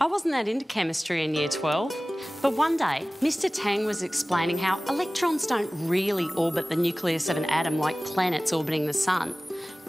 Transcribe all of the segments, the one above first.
I wasn't that into chemistry in year 12, but one day Mr Tang was explaining how electrons don't really orbit the nucleus of an atom like planets orbiting the sun.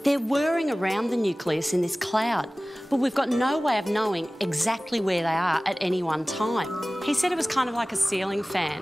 They're whirring around the nucleus in this cloud, but we've got no way of knowing exactly where they are at any one time. He said it was kind of like a ceiling fan.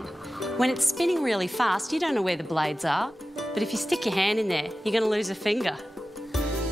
When it's spinning really fast, you don't know where the blades are, but if you stick your hand in there, you're going to lose a finger.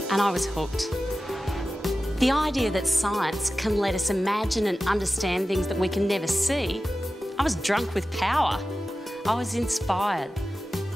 And I was hooked. The idea that science can let us imagine and understand things that we can never see, I was drunk with power. I was inspired.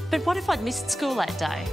But what if I'd missed school that day?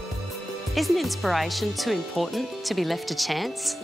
Isn't inspiration too important to be left to chance?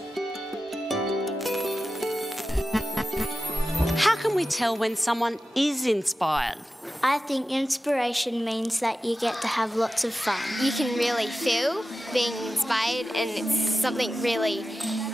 How can we tell when someone is inspired? I think inspiration means that you get to have lots of fun. You can really feel being inspired, and it's something really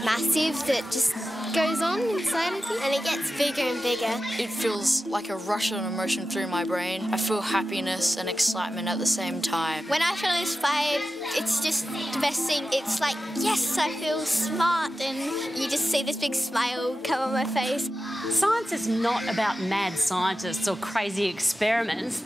massive that just goes on inside of you and it gets bigger and bigger. It feels like a rush of emotion through my brain. I feel happiness and excitement at the same time. When I feel inspired, it's just the best thing. It's like, yes, I feel smart and you just see this big smile come on my face. Science is not about mad scientists or crazy experiments.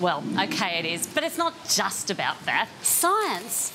Well, okay, it is, but it's not just about that. Science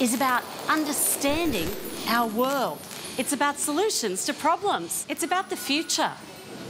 is about understanding our world. It's about solutions to problems. It's about the future.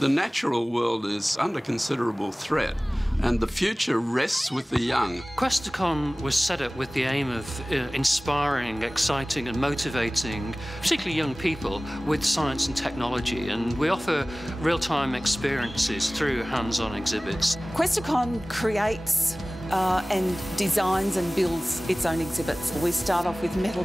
The natural world is under considerable threat and the future rests with the young. Questacon was set up with the aim of uh, inspiring, exciting and motivating, particularly young people, with science and technology. And we offer real-time experiences through hands-on exhibits. Questacon creates uh, and designs and builds its own exhibits. We start off with metal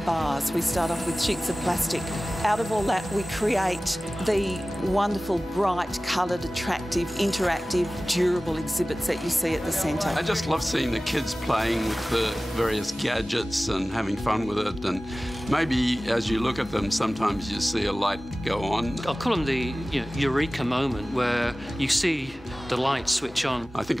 bars, we start off with sheets of plastic. Out of all that, we create the wonderful, bright, coloured, attractive, interactive, durable exhibits that you see at the centre. I just love seeing the kids playing with the various gadgets and having fun with it. And maybe as you look at them, sometimes you see a light go on. I'll call them the you know, eureka moment where you see the lights switch on. I think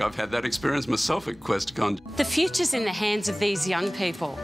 I've had that experience myself at Questacon. The future's in the hands of these young people.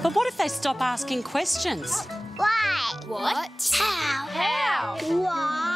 But what if they stop asking questions? Why? What? How? How? Why?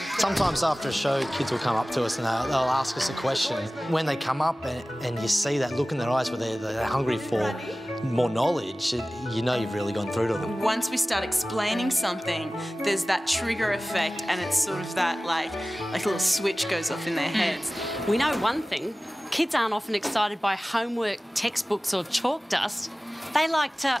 Sometimes after a show, kids will come up to us and they'll, they'll ask us a question. When they come up and, and, you see that look in their eyes where they're, they're hungry for more knowledge, you know you've really gone through to them. Once we start explaining something, there's that trigger effect and it's sort of that like, like a little switch goes off in their Hmm. heads. We know one thing, kids aren't often excited by homework, textbooks or chalk dust. They like to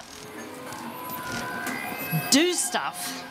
do stuff.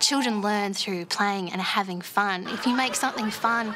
Children learn through playing and having fun. If you make something fun,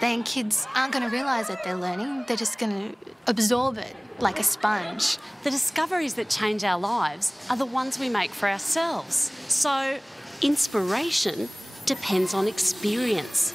then kids aren't going to realise that they're learning. They're just going to absorb it like a sponge. The discoveries that change our lives are the ones we make for ourselves. So, inspiration depends on experience.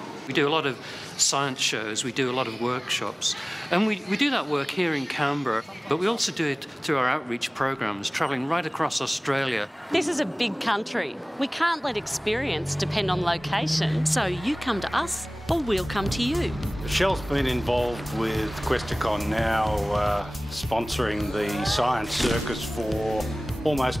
We do a lot of science shows, we do a lot of workshops, and we, we do that work here in Canberra, but we also do it through our outreach programs, travelling right across Australia. This is a big country. We can't let experience depend on location, so you come to us or we'll come to you. Shell's been involved with Questacon now, uh, sponsoring the Science Circus for almost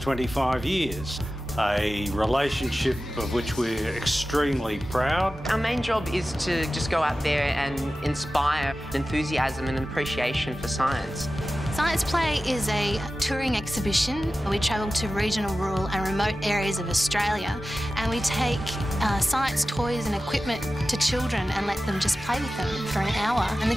25 years. A relationship of which we're extremely proud. Our main job is to just go out there and inspire enthusiasm and appreciation for science. Science Play is a touring exhibition. We travel to regional, rural and remote areas of Australia and we take uh, science toys and equipment to children and let them just play with them for an hour and the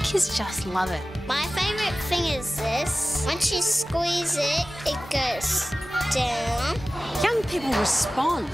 kids just love it. My favourite thing is this. Once you squeeze it, it goes down. Young people respond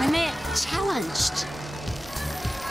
when they're challenged.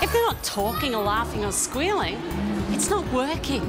If they're not talking or laughing or squealing, it's not working.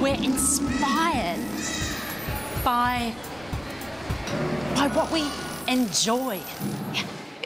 We're inspired by, by what we enjoy.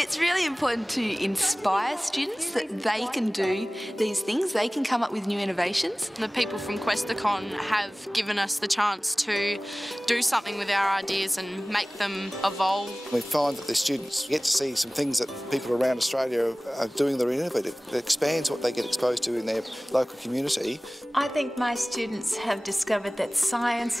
It's really important to inspire students that they can do these things, they can come up with new innovations. The people from Questacon have given us the chance to do something with our ideas and make them evolve. We find that the students get to see some things that people around Australia are doing that are innovative. It expands what they get exposed to in their local community. I think my students have discovered that science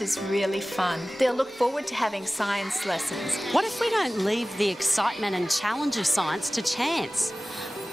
is really fun. They'll look forward to having science lessons. What if we don't leave the excitement and challenge of science to chance?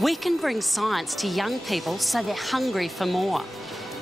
We can bring science to young people so they're hungry for more.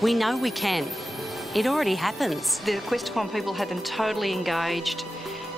We know we can. It already happens. The Questacon people had them totally engaged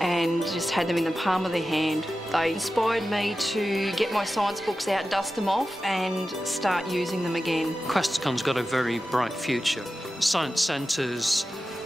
and just had them in the palm of their hand. They inspired me to get my science books out, dust them off and start using them again. Questacon's got a very bright future. Science centres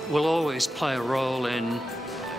will always play a role in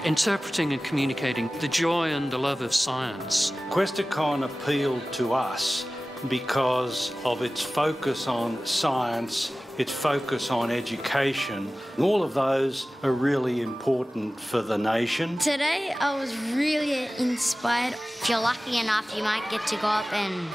interpreting and communicating the joy and the love of science. Questacon appealed to us because of its focus on science, its focus on education. All of those are really important for the nation. Today I was really inspired. If you're lucky enough, you might get to go up and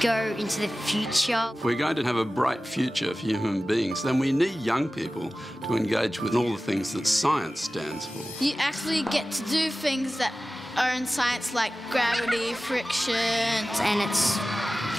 go into the future. If we're going to have a bright future for human beings, then we need young people to engage with all the things that science stands for. You actually get to do things that are in science like gravity, friction. And it's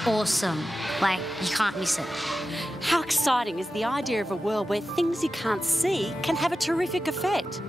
awesome. Like, you can't miss it. How exciting is the idea of a world where things you can't see can have a terrific effect?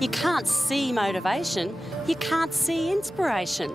You can't see motivation, you can't see inspiration.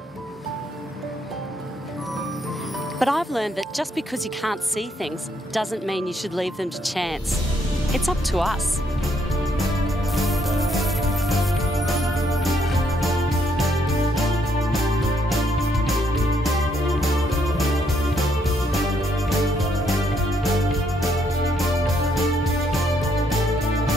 But I've learned that just because you can't see things doesn't mean you should leave them to chance. It's up to us.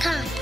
com.